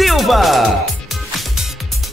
Silva.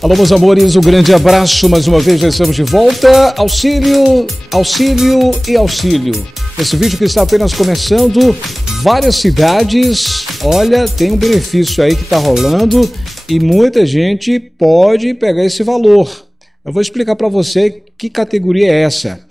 Alô, meus amores, um grande abraço. Mais uma vez, já estamos de volta. Auxílio, auxílio e auxílio. Esse vídeo que está apenas começando, várias cidades, olha, tem um benefício aí que está rolando e muita gente pode pegar esse valor. Eu vou explicar para você que categoria é essa.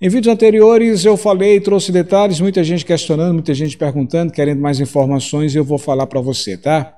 Em vídeos anteriores eu falei, trouxe detalhes, muita gente questionando, muita gente perguntando, querendo mais informações eu vou falar para você, tá?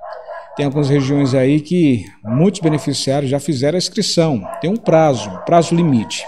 Tem algumas regiões aí que muitos beneficiários já fizeram a inscrição, tem um prazo, prazo limite.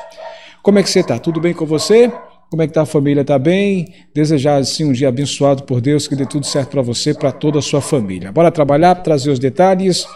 Como é que você está? Tudo bem com você? Como é que tá a família? Tá bem? Desejar assim um dia abençoado por Deus, que dê tudo certo para você, para toda a sua família. Bora trabalhar, trazer os detalhes.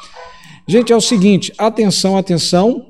Gente, é o seguinte, atenção, atenção.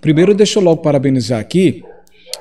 Primeiro, deixa eu logo parabenizar aqui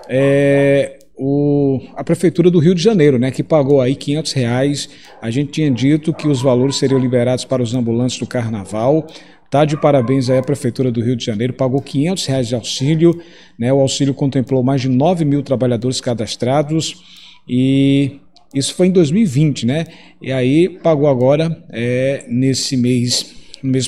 é, o, a Prefeitura do Rio de Janeiro, né, que pagou aí 500 reais. A gente tinha dito que os valores seriam liberados para os ambulantes do Carnaval. Tá de parabéns aí a Prefeitura do Rio de Janeiro, pagou 500 reais de auxílio, né? O auxílio contemplou mais de 9 mil trabalhadores cadastrados e isso foi em 2020, né? E aí pagou agora, é, nesse mês, no mês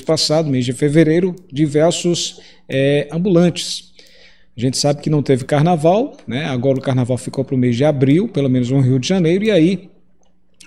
passado, mês de fevereiro, diversos é, ambulantes. A gente sabe que não teve carnaval, né? Agora o carnaval ficou para o mês de abril, pelo menos no Rio de Janeiro, e aí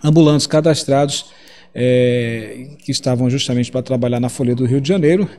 ambulantes cadastrados é, que estavam justamente para trabalhar na Folha do Rio de Janeiro,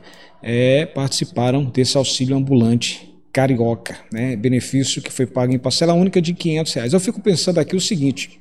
é, participaram desse auxílio ambulante carioca, né? benefício que foi pago em parcela única de 500 reais. Eu fico pensando aqui o seguinte,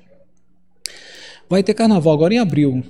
vai ter carnaval agora em abril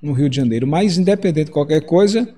no Rio de Janeiro, mas independente de qualquer coisa,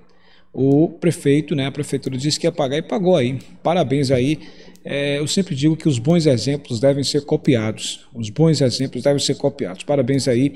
o prefeito, né, a prefeitura disse que ia pagar e pagou aí. Parabéns aí. É, eu sempre digo que os bons exemplos devem ser copiados. Os bons exemplos devem ser copiados. Parabéns aí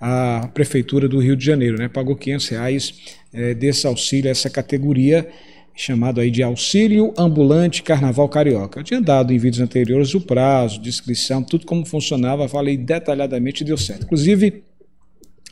a Prefeitura do Rio de Janeiro, né? Pagou 500 reais é, desse auxílio, essa categoria chamado aí de auxílio ambulante Carnaval Carioca. Eu tinha dado em vídeos anteriores o prazo, descrição, tudo como funcionava, falei detalhadamente e deu certo. Inclusive,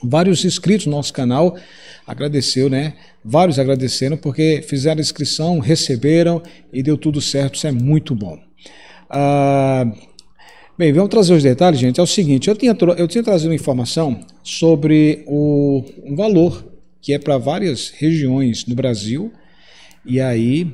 vários inscritos no nosso canal agradeceu, né? Vários agradeceram porque fizeram inscrição, receberam e deu tudo certo, isso é muito bom. Ah, Bem, vamos trazer os detalhes, gente. É o seguinte, eu tinha, eu tinha trazido informação sobre o, um valor que é para várias regiões no Brasil, e aí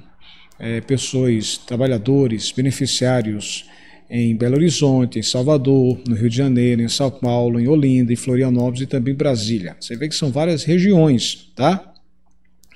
é, pessoas, trabalhadores, beneficiários em Belo Horizonte, em Salvador, no Rio de Janeiro, em São Paulo, em Olinda, em Florianópolis e também Brasília. Você vê que são várias regiões, tá?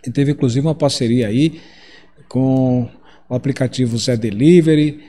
E teve inclusive uma parceria aí com o aplicativo Zé Delivery,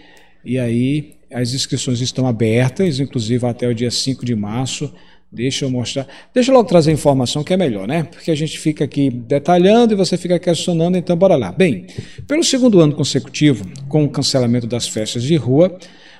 e aí as inscrições estão abertas, inclusive até o dia 5 de março. Deixa eu mostrar. Deixa eu logo trazer a informação que é melhor, né? Porque a gente fica aqui detalhando e você fica questionando, então bora lá. Bem, pelo segundo ano consecutivo, com o cancelamento das festas de rua,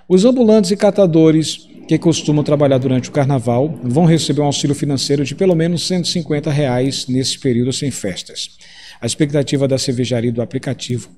os ambulantes e catadores que costumam trabalhar durante o carnaval vão receber um auxílio financeiro de pelo menos 150 reais nesse período sem festas. A expectativa da cervejaria do aplicativo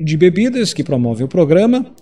de bebidas que promove o programa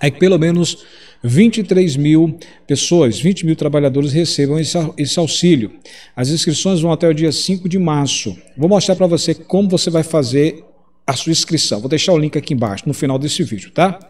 é que pelo menos 23 mil pessoas, 20 mil trabalhadores recebam esse auxílio. As inscrições vão até o dia 5 de março. Vou mostrar para você como você vai fazer a sua inscrição. Vou deixar o link aqui embaixo no final desse vídeo, tá?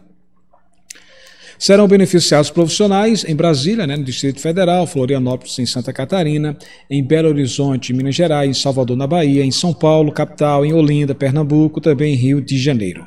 Serão beneficiados profissionais em Brasília, né, no Distrito Federal, Florianópolis, em Santa Catarina, em Belo Horizonte, Minas Gerais, em Salvador, na Bahia, em São Paulo, capital, em Olinda, Pernambuco, também em Rio de Janeiro.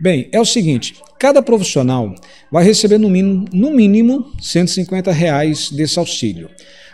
Bem, é o seguinte, cada profissional vai receber no mínimo, no mínimo 150 reais desse auxílio.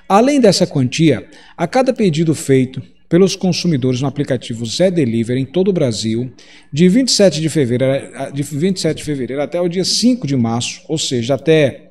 Além dessa quantia, a cada pedido feito pelos consumidores no aplicativo Zé Delivery em todo o Brasil, de 27 de fevereiro, de 27 de fevereiro até o dia 5 de março, ou seja, até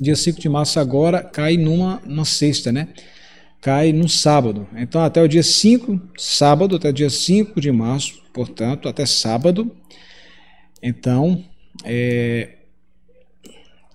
dia 5 de março agora cai numa, numa sexta, né? Cai no sábado. Então, até o dia 5, sábado, até dia 5 de março, portanto, até sábado, então, é,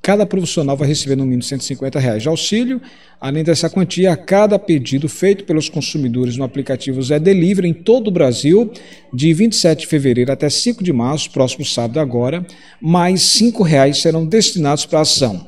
cada profissional vai receber no mínimo 150 reais de auxílio. Além dessa quantia, a cada pedido feito pelos consumidores no aplicativo Zé Delivery em todo o Brasil, de 27 de fevereiro até 5 de março, próximo sábado agora, mais R$ reais serão destinados para a ação.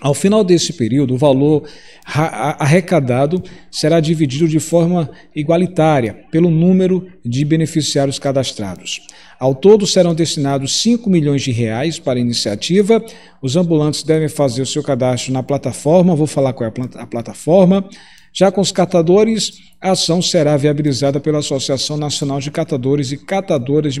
Ao final desse período, o valor arrecadado será dividido de forma igualitária pelo número de beneficiários cadastrados. Ao todo serão destinados 5 milhões de reais para a iniciativa. Os ambulantes devem fazer o seu cadastro na plataforma, vou falar qual é a plataforma, Já com os catadores, a ação será viabilizada pela Associação Nacional de Catadores e Catadoras de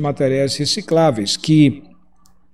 Materiais Recicláveis, que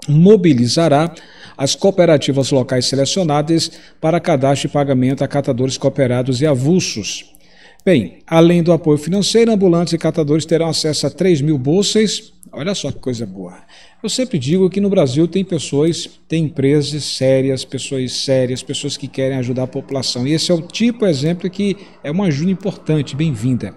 mobilizará as cooperativas locais selecionadas para cadastro e pagamento a catadores cooperados e avulsos. Bem, além do apoio financeiro, ambulantes e catadores terão acesso a 3 mil bolsas. Olha só que coisa boa. Eu sempre digo que no Brasil tem pessoas, tem empresas sérias, pessoas sérias, pessoas que querem ajudar a população. E esse é o tipo de exemplo que é uma ajuda importante, bem-vinda.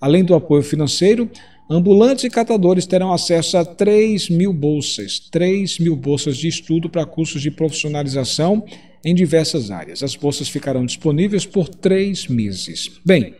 Além do apoio financeiro, Ambulantes e catadores terão acesso a 3 mil bolsas, 3 mil bolsas de estudo para cursos de profissionalização em diversas áreas. As bolsas ficarão disponíveis por três meses. Bem,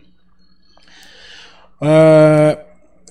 uh,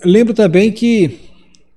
lembro também que,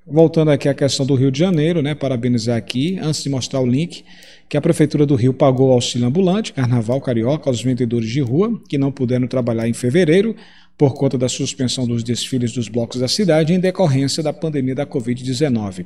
voltando aqui à questão do Rio de Janeiro, né, parabenizar aqui, antes de mostrar o link, que a Prefeitura do Rio pagou auxílio ambulante, carnaval carioca, aos vendedores de rua que não puderam trabalhar em fevereiro por conta da suspensão dos desfiles dos blocos da cidade em decorrência da pandemia da Covid-19.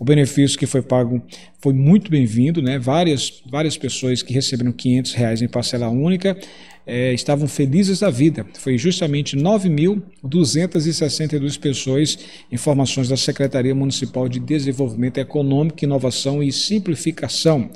O benefício que foi pago foi muito bem-vindo, né? Várias, várias pessoas que receberam 500 reais em parcela única é, estavam felizes da vida. Foi justamente 9.262 pessoas, informações da Secretaria Municipal de Desenvolvimento Econômico, Inovação e Simplificação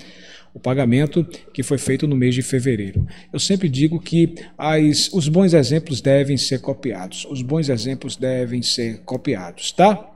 o pagamento que foi feito no mês de fevereiro. Eu sempre digo que as, os bons exemplos devem ser copiados. Os bons exemplos devem ser copiados, tá?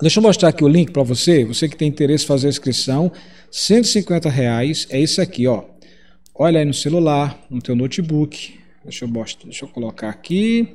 Deixa eu mostrar aqui o link para você, você que tem interesse em fazer a inscrição, 150 reais, é isso aqui, ó. Olha aí no celular, no teu notebook. Deixa eu mostrar, deixa eu colocar aqui.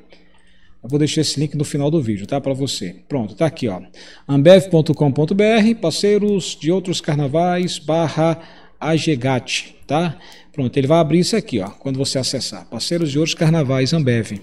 Eu vou deixar esse link no final do vídeo, tá? Para você. Pronto, tá aqui, ó. ambev.com.br, parceiros de outros carnavais, barra Agegat, tá? Pronto, ele vai abrir isso aqui, ó, quando você acessar. Parceiros de outros carnavais Ambev,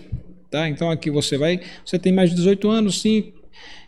tá? Então aqui você vai, você tem mais de 18 anos, sim,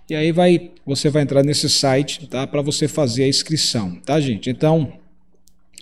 e aí vai, você vai entrar nesse site, tá? Para você fazer a inscrição, tá, gente? Então,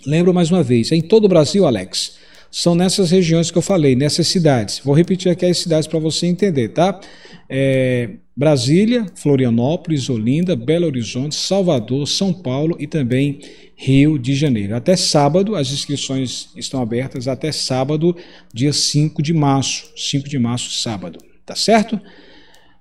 lembro mais uma vez, é em todo o Brasil, Alex, são nessas regiões que eu falei, nessas cidades. Vou repetir aqui as cidades para você entender, tá? É, Brasília, Florianópolis, Olinda, Belo Horizonte, Salvador, São Paulo e também Rio de Janeiro. Até sábado, as inscrições estão abertas até sábado, dia 5 de março. 5 de março, sábado. Tá certo?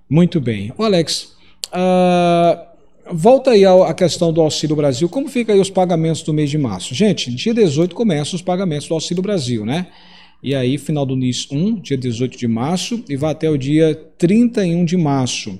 Muito bem. Ô Alex, uh, volta aí à questão do Auxílio Brasil. Como fica aí os pagamentos do mês de março? Gente, dia 18 começam os pagamentos do Auxílio Brasil, né? E aí, final do NIS 1, dia 18 de março, e vai até o dia 31 de março.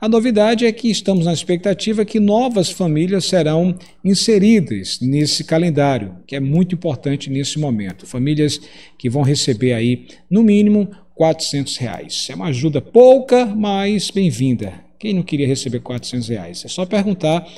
A novidade é que estamos na expectativa que novas famílias serão inseridas nesse calendário, que é muito importante nesse momento. Famílias que vão receber aí, no mínimo, 400 reais. É uma ajuda pouca, mas bem-vinda. Quem não queria receber 400 reais? É só perguntar.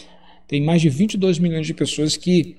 Tem mais de 22 milhões de pessoas que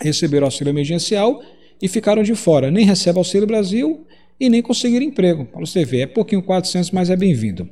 receberam auxílio emergencial e ficaram de fora. Nem recebe Auxílio Brasil e nem conseguir emprego. Para você ver, é pouquinho 400, mas é bem-vindo.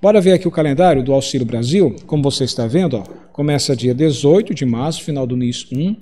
Bora ver aqui o calendário do Auxílio Brasil. Como você está vendo, ó, começa dia 18 de março, final do NIS 1.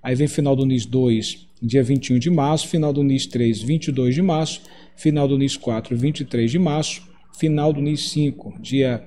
Aí vem final do NIS 2, dia 21 de março. Final do NIS 3, 22 de março. Final do NIS 4, 23 de março. Final do NIS 5, dia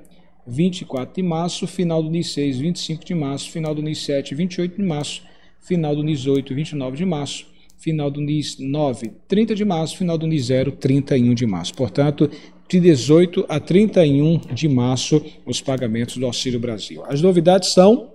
24 de março. Final do NIS 6, 25 de março. Final do NIS 7, 28 de março. Final do NIS 8, 29 de março final do NIS 9, 30 de março, final do NIS 0, 31 de março. Portanto, de 18 a 31 de março, os pagamentos do Auxílio Brasil. As novidades são: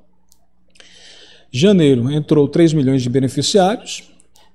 janeiro entrou 3 milhões de beneficiários,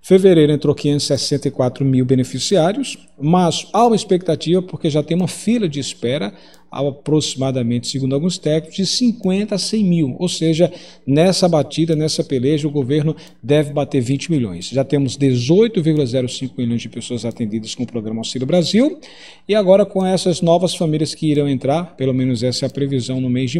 Fevereiro entrou 564 mil beneficiários, mas há uma expectativa, porque já tem uma fila de espera, aproximadamente, segundo alguns técnicos, de 50 a 100 mil. Ou seja, nessa batida, nessa peleja, o governo deve bater 20 milhões. Já temos 18,05 milhões de pessoas atendidas com o programa Auxílio Brasil, e agora com essas novas famílias que irão entrar, pelo menos essa é a previsão no mês de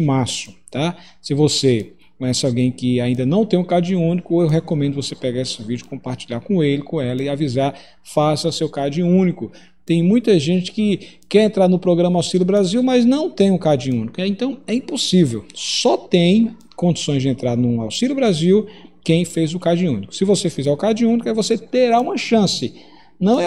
março. Tá? Se você conhece alguém que ainda não tem um CAD único, eu recomendo você pegar esse vídeo, compartilhar com ele, com ela e avisar, faça seu CAD único. Tem muita gente que quer entrar no programa Auxílio Brasil, mas não tem um CAD único. Então é impossível. Só tem condições de entrar no Auxílio Brasil quem fez o CAD único. Se você fizer o CAD único, você terá uma chance. Não é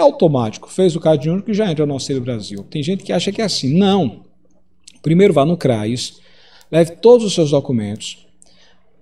automático. Fez o CAD único e já entra no Auxílio Brasil. Tem gente que acha que é assim. Não. Primeiro vá no CRAS, leve todos os seus documentos,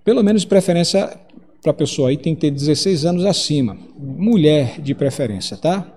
pelo menos de preferência para a pessoa aí tem que ter 16 anos acima. Mulher de preferência, tá?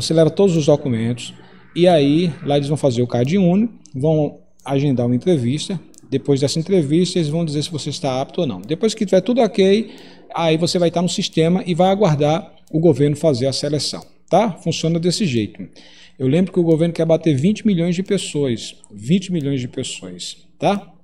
você leva todos os documentos e aí lá eles vão fazer o CAD único, vão agendar uma entrevista. Depois dessa entrevista, eles vão dizer se você está apto ou não. Depois que tiver tudo ok, aí você vai estar no sistema e vai aguardar o governo fazer a seleção, tá? Funciona desse jeito. Eu lembro que o governo quer bater 20 milhões de pessoas, 20 milhões de pessoas, tá?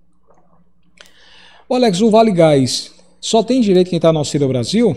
Alex, o Vale Gás só tem direito quem está no Auxílio Brasil?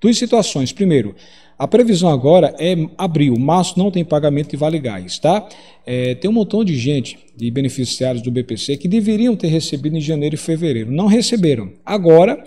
Duas situações. Primeiro, a previsão agora é abril, março não tem pagamento de Vale Gás, tá? É, tem um montão de gente, de beneficiários do BPC, que deveriam ter recebido em janeiro e fevereiro. Não receberam. Agora,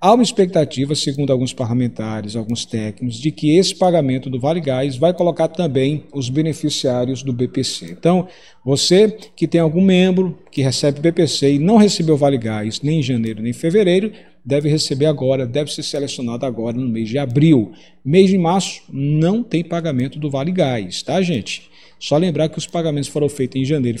Há uma expectativa, segundo alguns parlamentares, alguns técnicos, de que esse pagamento do Vale Gás vai colocar também os beneficiários do BPC. Então, você que tem algum membro que recebe BPC e não recebeu Vale Gás nem em janeiro nem em fevereiro, deve receber agora, deve ser selecionado agora no mês de abril. Mês de março não tem pagamento do Vale Gás, tá, gente? Só lembrar que os pagamentos foram feitos em janeiro e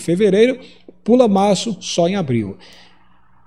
fevereiro, pula março só em abril.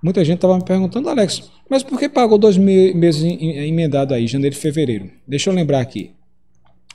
Muita gente estava me perguntando, Alex, mas por que pagou dois meses emendado aí, janeiro e fevereiro? Deixa eu lembrar aqui.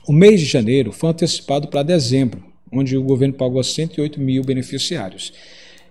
O mês de janeiro foi antecipado para dezembro, onde o governo pagou a 108 mil beneficiários.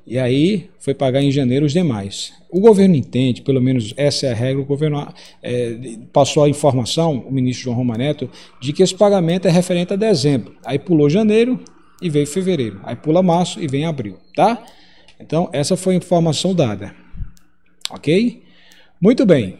E aí foi pagar em janeiro os demais. O governo entende, pelo menos essa é a regra, o governo é, passou a informação, o ministro João Romaneto, de que esse pagamento é referente a dezembro. Aí pulou janeiro e veio fevereiro. Aí pula março e vem abril, tá? Então, essa foi a informação dada. Ok? Muito bem.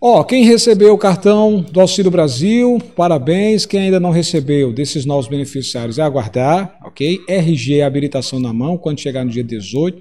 Ó, quem recebeu o cartão do Auxílio Brasil, parabéns. Quem ainda não recebeu desses novos beneficiários é aguardar, ok? RG habilitação na mão quando chegar no dia 18,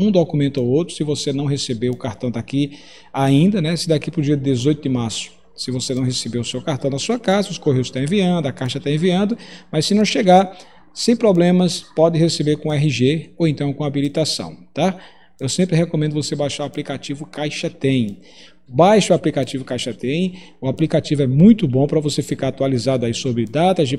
um documento ou outro. Se você não recebeu o cartão daqui ainda, né? Se daqui para o dia 18 de março, se você não recebeu o seu cartão na sua casa, os correios estão enviando, a caixa está enviando, mas se não chegar, sem problemas, pode receber com RG ou então com habilitação, tá? Eu sempre recomendo você baixar o aplicativo Caixa Tem. Baixe o aplicativo Caixa Tem. O aplicativo é muito bom para você ficar atualizado aí sobre datas de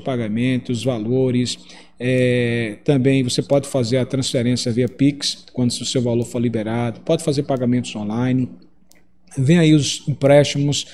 pagamentos, valores. É, também você pode fazer a transferência via Pix, quando o seu valor for liberado. Pode fazer pagamentos online. Vem aí os empréstimos.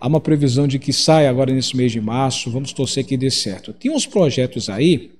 Há uma previsão de que saia agora nesse mês de março. Vamos torcer que dê certo. Tem uns projetos aí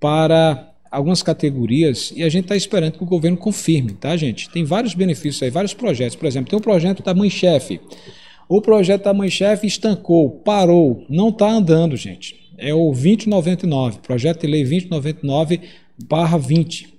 para algumas categorias e a gente está esperando que o governo confirme, tá, gente? Tem vários benefícios aí, vários projetos. Por exemplo, tem um projeto da Mãe Chefe. O projeto da Mãe Chefe estancou, parou, não está andando, gente. É o 2099, projeto de lei 2099/20.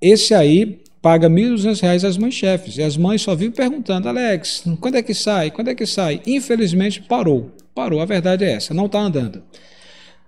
Esse aí paga R$ 1.200 às mães chefes. E as mães só vivem perguntando, Alex, quando é que sai? Quando é que sai? Infelizmente parou. Parou, a verdade é essa, não está andando.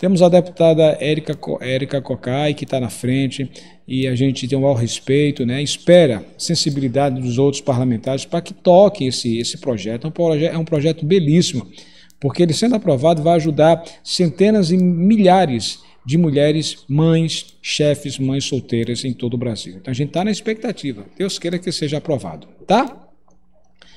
Temos a deputada Érica, Érica Cocai, que está na frente, e a gente tem um maior respeito, né? espera sensibilidade dos outros parlamentares para que toquem esse, esse projeto. É um, projeto. é um projeto belíssimo, porque ele sendo aprovado vai ajudar centenas e milhares de mulheres, mães, chefes, mães solteiras em todo o Brasil. Então a gente está na expectativa. Deus queira que seja aprovado, tá?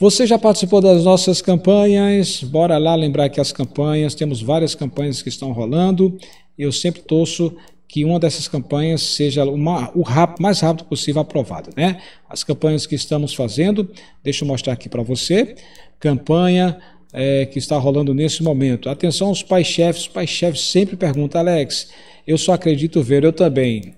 Você já participou das nossas campanhas? Bora lá lembrar que as campanhas, temos várias campanhas que estão rolando. Eu sempre torço que uma dessas campanhas seja uma, o rápido, mais rápido possível aprovada. Né? As campanhas que estamos fazendo, deixa eu mostrar aqui para você. Campanha é, que está rolando nesse momento. Atenção aos pais-chefes. Os pais-chefes sempre perguntam, Alex, eu só acredito ver, eu também.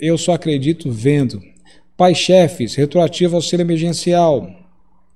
Eu só acredito vendo. Pais-chefes, retroativo auxílio emergencial,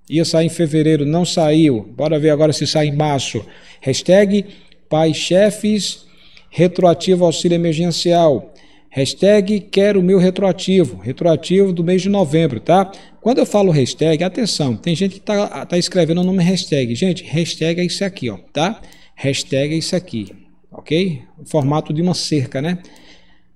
Ia sair em fevereiro, não saiu. Bora ver agora se sai em março. Hashtag Pai Chefes Retroativo Auxílio Emergencial. Hashtag quero o meu retroativo. Retroativo do mês de novembro, tá? Quando eu falo hashtag, atenção, tem gente que tá, tá escrevendo o nome hashtag. Gente, hashtag é isso aqui, ó, tá? Hashtag é isso aqui, ok? O formato de uma cerca, né?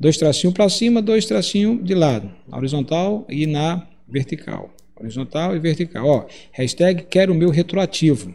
Dois tracinhos para cima, dois tracinhos de lado, horizontal e na vertical horizontal e vertical. Ó, hashtag quero o meu retroativo.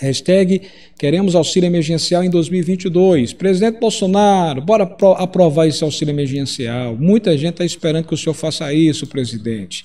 Hashtag queremos auxílio emergencial em 2022. Presidente Bolsonaro, bora aprovar esse auxílio emergencial. Muita gente está esperando que o senhor faça isso, presidente.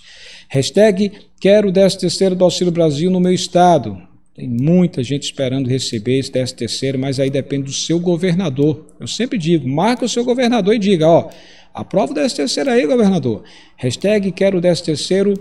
Hashtag quero o 13 terceiro do Auxílio Brasil no meu estado. Tem muita gente esperando receber esse 13 terceiro, mas aí depende do seu governador. Eu sempre digo, marca o seu governador e diga, ó, aprova o 13 terceiro aí, governador. Hashtag quero o 13 terceiro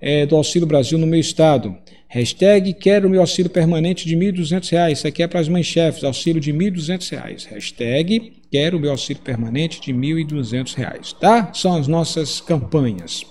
é, do Auxílio Brasil no meu estado. Hashtag quero meu auxílio permanente de R$ 1.200. Isso aqui é para as mães chefes, auxílio de R$ 1.200. Hashtag quero meu auxílio permanente de R$ 1.200. Tá? São as nossas campanhas.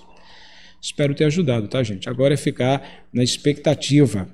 Espero ter ajudado, tá, gente? Agora é ficar na expectativa.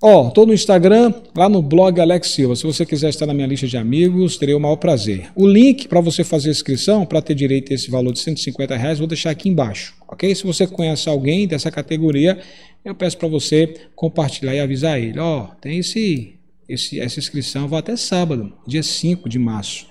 Ó, oh, tô no Instagram, lá no blog Alex Silva. Se você quiser estar na minha lista de amigos, terei o maior prazer. O link para você fazer a inscrição, para ter direito a esse valor de 150 reais, vou deixar aqui embaixo, ok? Se você conhece alguém dessa categoria, eu peço para você compartilhar e avisar ele. Ó, oh, tem esse, esse, essa inscrição, vai até sábado, dia 5 de março.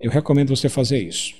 Eu recomendo você fazer isso.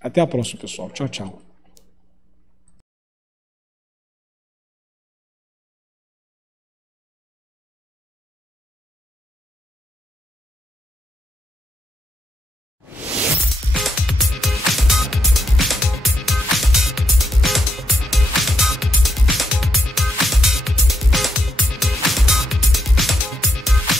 Até a próxima, pessoal. Tchau, tchau.